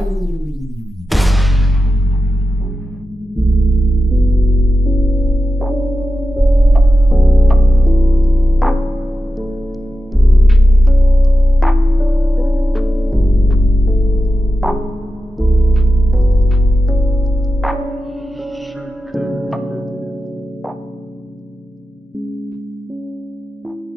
Hallelujah.